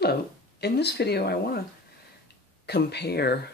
Hello, in this video I want to compare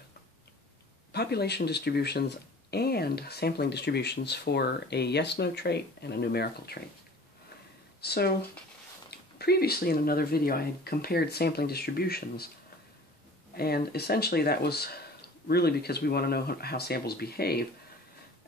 population distributions and sampling distributions for a yes-no trait and a numerical trait. So previously in another video I had compared sampling distributions and essentially that was really because we want to know how samples behave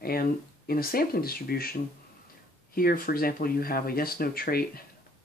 and in a sampling distribution here for example you have a yes-no trait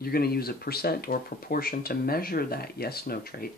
you're going to use a percent or proportion to measure that yes-no trait.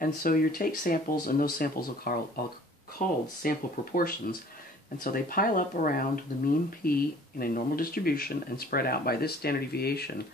And so you take samples, and those samples are called, are called sample proportions. And so they pile up around the mean p in a normal distribution and spread out by this standard deviation.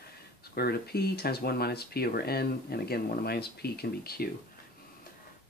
Square root of p times 1 minus p over n, and again 1 minus p can be q.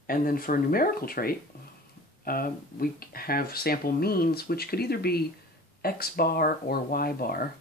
And then for a numerical trait, uh, we have sample means, which could either be x bar or y bar,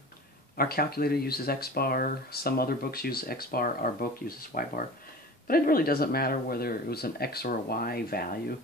our calculator uses X bar, some other books use X bar, our book uses Y bar. But it really doesn't matter whether it was an X or a Y value.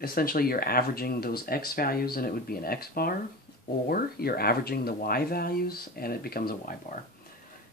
Essentially, you're averaging those X values and it would be an X bar, or you're averaging the Y values and it becomes a Y bar.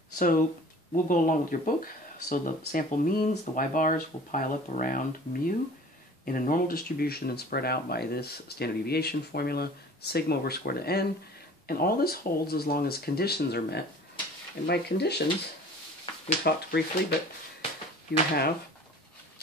So we'll go along with your book. So the sample means, the Y bars, will pile up around mu in a normal distribution and spread out by this standard deviation formula, sigma over square root of n, and all this holds as long as conditions are met. And by conditions, we talked briefly, but you have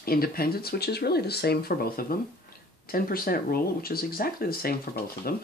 independence, which is really the same for both of them, 10% rule, which is exactly the same for both of them,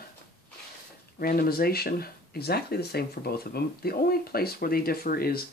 randomization, exactly the same for both of them. The only place where they differ is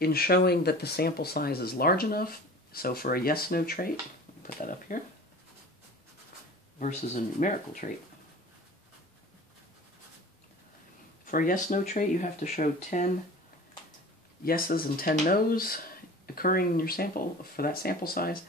in showing that the sample size is large enough. So for a yes-no trait, put that up here, versus a numerical trait. For a yes-no trait, you have to show 10 yeses and 10 nos occurring in your sample for that sample size.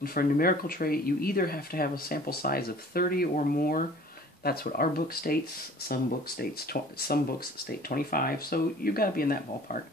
And for a numerical trait, you either have to have a sample size of 30 or more. That's what our book states. Some books states some books state 25. So you've got to be in that ballpark.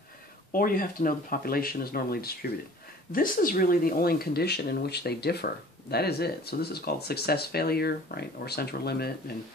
Or you have to know the population is normally distributed. This is really the only condition in which they differ. That is it. So this is called success failure, right, or central limit, and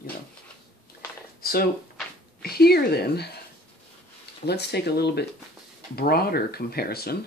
you know. So here then, let's take a little bit broader comparison.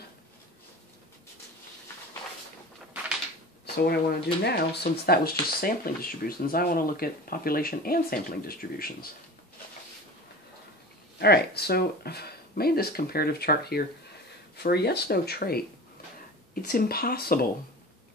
So what I want to do now, since that was just sampling distributions, I want to look at population and sampling distributions. All right, so I've made this comparative chart here. For a yes-no trait, it's impossible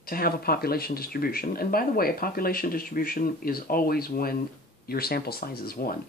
to have a population distribution. And by the way, a population distribution is always when your sample size is 1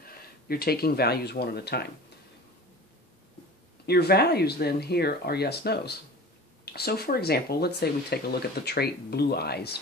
you're taking values one at a time. Your values then here are yes, no's. So for example, let's say we take a look at the trait blue eyes.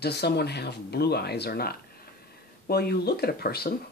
Does someone have blue eyes or not? Well, you look at a person,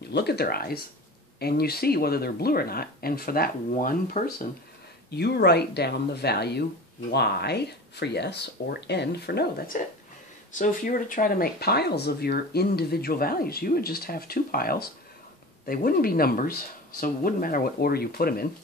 you look at their eyes, and you see whether they're blue or not, and for that one person, you write down the value Y for yes or N for no. That's it. So if you were to try to make piles of your individual values, you would just have two piles they wouldn't be numbers, so it wouldn't matter what order you put them in.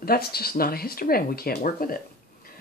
That's just not a histogram. We can't work with it.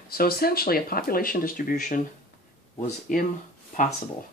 So essentially, a population distribution was impossible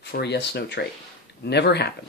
for a yes-no trait. Never happened.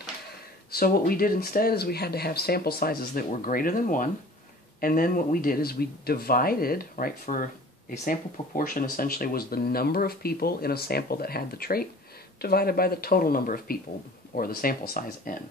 So what we did instead is we had to have sample sizes that were greater than 1, and then what we did is we divided, right, for a sample proportion essentially was the number of people in a sample that had the trait divided by the total number of people, or the sample size n.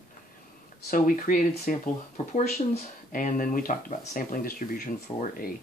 So we created sample proportions, and then we talked about sampling distribution for a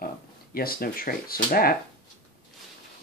uh, yes-no trait. So that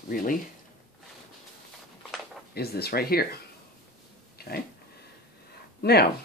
really is this right here. Okay. Now,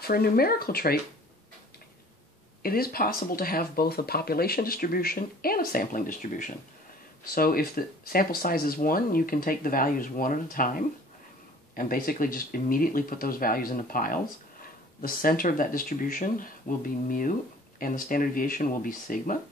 for a numerical trait, it is possible to have both a population distribution and a sampling distribution. So if the sample size is 1, you can take the values one at a time and basically just immediately put those values into piles. The center of that distribution will be mu, and the standard deviation will be sigma.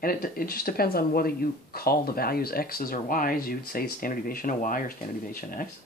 And it, it just depends on whether you call the values x's or y's. You would say standard deviation of y or standard deviation x.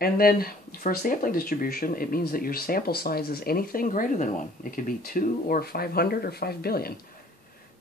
And then for a sampling distribution, it means that your sample size is anything greater than 1. It could be 2 or 500 or 5 billion.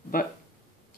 But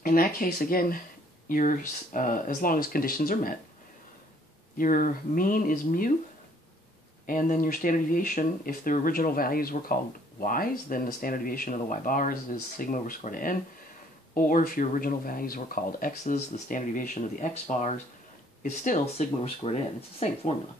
in that case, again, you uh, as long as conditions are met, your mean is mu, and then your standard deviation, if the original values were called y's, then the standard deviation of the y bars is sigma over square root of n. or if your original values were called x's, the standard deviation of the x bars is still sigma over squared n. It's the same formula.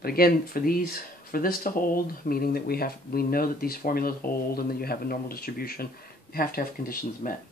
But again, for these, for this to hold, meaning that we have, we know that these formulas hold and that you have a normal distribution, you have to have conditions met.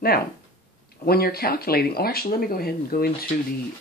Now, when you're calculating, oh, actually, let me go ahead and go into the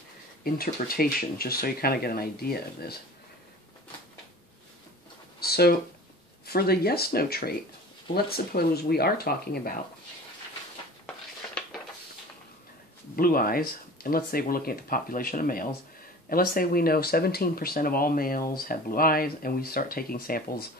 interpretation, just so you kind of get an idea of this. So, for the yes-no trait, let's suppose we are talking about blue eyes, and let's say we're looking at the population of males, and let's say we know 17% of all males have blue eyes, and we start taking samples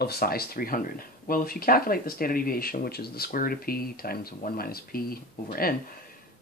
of size 300. Well, if you calculate the standard deviation, which is the square root of p times 1 minus p over n,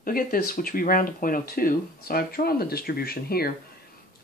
you'll get this, which we round to 0.02. So I've drawn the distribution here,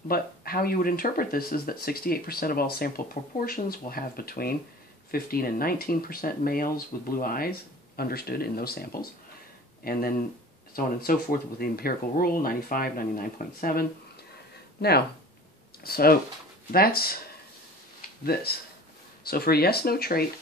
but how you would interpret this is that 68% of all sample proportions will have between 15 and 19% males with blue eyes, understood in those samples, and then so on and so forth with the empirical rule, 95, 99.7. Now, so that's this. So for yes-no trait,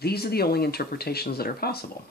these are the only interpretations that are possible.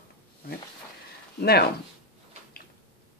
Right? Now,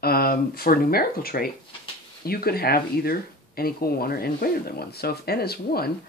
um, for a numerical trait, you could have either n equal 1 or n greater than 1. So if n is 1,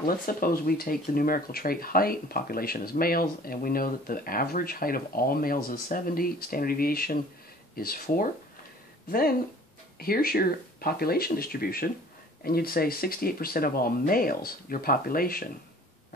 let's suppose we take the numerical trait height, and population is males, and we know that the average height of all males is 70, standard deviation is 4. Then here's your population distribution, and you'd say 68% of all males, your population,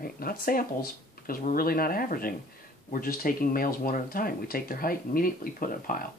right? Not samples, because we're really not averaging. We're just taking males one at a time. We take their height, immediately put in a pile.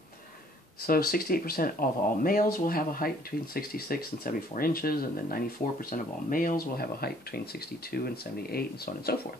So 68% of all males will have a height between 66 and 74 inches, and then 94% of all males will have a height between 62 and 78, and so on and so forth.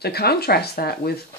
To contrast that with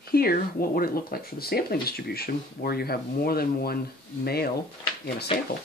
here, what would it look like for the sampling distribution, where you have more than one male in a sample?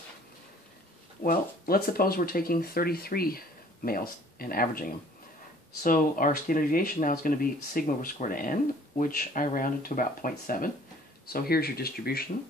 Well, let's suppose we're taking 33 males and averaging them. So our standard deviation now is going to be sigma over square root n, which I rounded to about 0.7. So here's your distribution.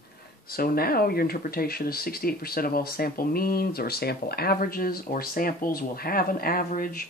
So now your interpretation is 68% of all sample means or sample averages or samples will have an average.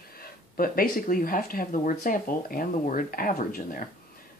But basically you have to have the word sample and the word average in there.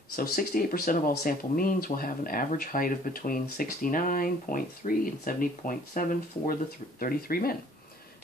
So 68% of all sample means will have an average height of between 69.3 and 70.7 for the 33 men.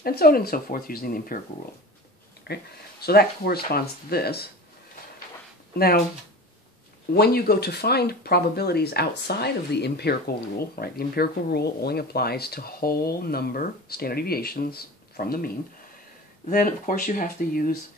And so on and so forth using the empirical rule. Right? So that corresponds to this. Now, when you go to find probabilities outside of the empirical rule, right, the empirical rule only applies to whole number standard deviations from the mean, then of course you have to use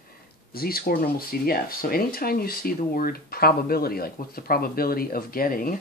z-score normal CDF. So anytime you see the word probability, like what's the probability of getting,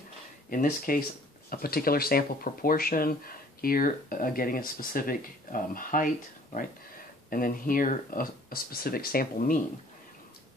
in this case, a particular sample proportion, here uh, getting a specific um, height, right, and then here a, a specific sample mean,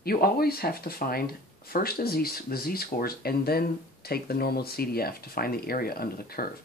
you always have to find first the z, the z-scores and then take the normal CDF to find the area under the curve.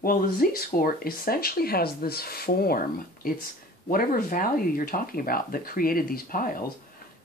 Well, the z-score essentially has this form. It's whatever value you're talking about that created these piles,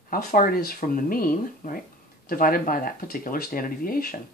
how far it is from the mean, right, divided by that particular standard deviation.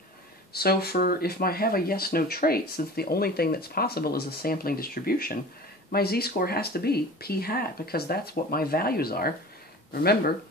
So for if I have a yes-no trait, since the only thing that's possible is a sampling distribution, my z-score has to be p hat because that's what my values are. Remember,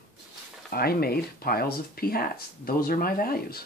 I made piles of p hats. Those are my values.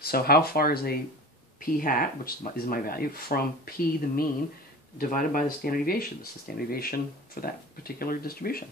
So how far is a p hat, which is my value, from p, the mean, divided by the standard deviation? This is the standard deviation for that particular distribution.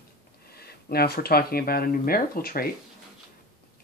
Now, if we're talking about a numerical trait,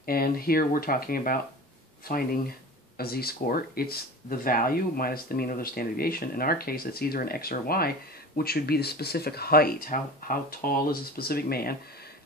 and here we're talking about finding a z-score, it's the value minus the mean of the standard deviation. In our case, it's either an x or a y, which would be the specific height. How, how tall is a specific man?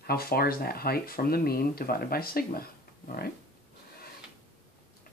How far is that height from the mean divided by sigma, all right?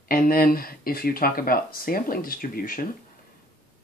And then if you talk about sampling distribution,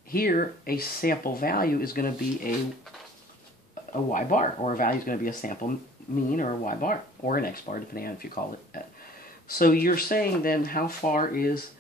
here a sample value is going to be a a y bar, or a value is going to be a sample mean or a y bar, or an x bar, depending on if you call it that. So you're saying then how far is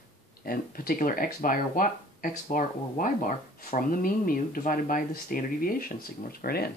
a particular x bar or y, x bar or y bar from the mean mu divided by the standard deviation, sigma squared n.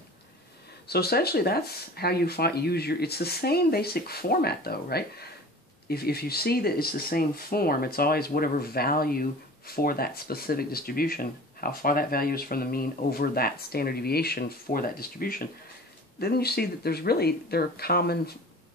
So essentially, that's how you find, use your. It's the same basic format, though, right? If if you see that it's the same form, it's always whatever value for that specific distribution, how far that value is from the mean over that standard deviation for that distribution. Then you see that there's really they're common.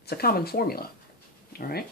It's a common formula. All right.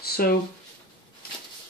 So,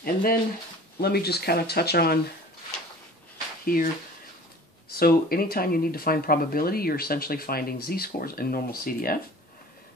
and then let me just kind of touch on here. So anytime you need to find probability, you're essentially finding z-scores in normal CDF.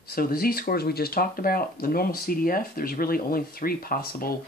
So the z-scores we just talked about, the normal CDF, there's really only three possible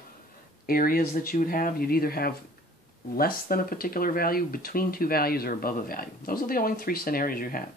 areas that you would have. You'd either have less than a particular value, between two values, or above a value. Those are the only three scenarios you have.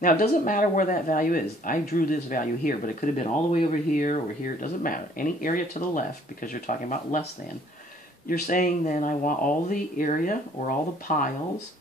Now, it doesn't matter where that value is. I drew this value here, but it could have been all the way over here or here. It doesn't matter. Any area to the left, because you're talking about less than, you're saying then I want all the area or all the piles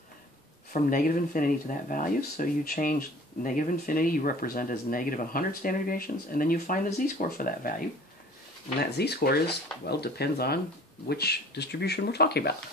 from negative infinity to that value. So you change negative infinity, you represent as negative 100 standard deviations, and then you find the z-score for that value. And that z-score is, well, depends on which distribution we're talking about.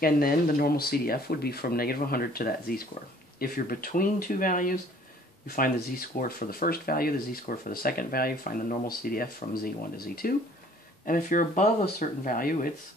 And then the normal CDF would be from negative 100 to that z-score. If you're between two values, you find the z-score for the first value, the z-score for the second value, find the normal CDF from z1 to z2. And if you're above a certain value, it's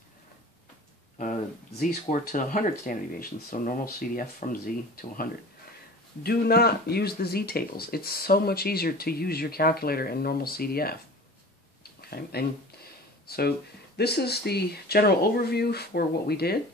uh, z-score to 100 standard deviations, so normal CDF from z to 100. Do not use the z-tables. It's so much easier to use your calculator and normal CDF. Okay, and so this is the general overview for what we did.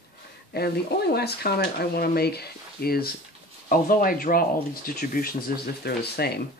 And the only last comment I want to make is, although I draw all these distributions as if they're the same,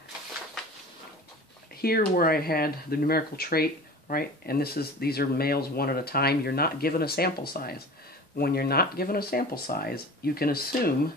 here where I had the numerical trait, right, and this is these are males one at a time, you're not given a sample size. When you're not given a sample size, you can assume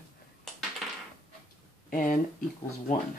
n equals 1.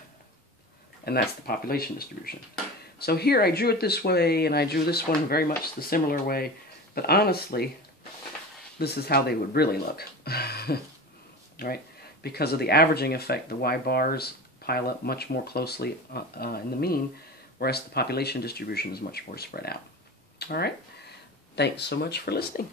And that's the population distribution. So here I drew it this way, and I drew this one very much the similar way, but honestly, this is how they would really look. right? Because of the averaging effect, the y bars pile up much more closely uh, uh, in the mean, whereas the population distribution is much more spread out. All right? Thanks so much for listening.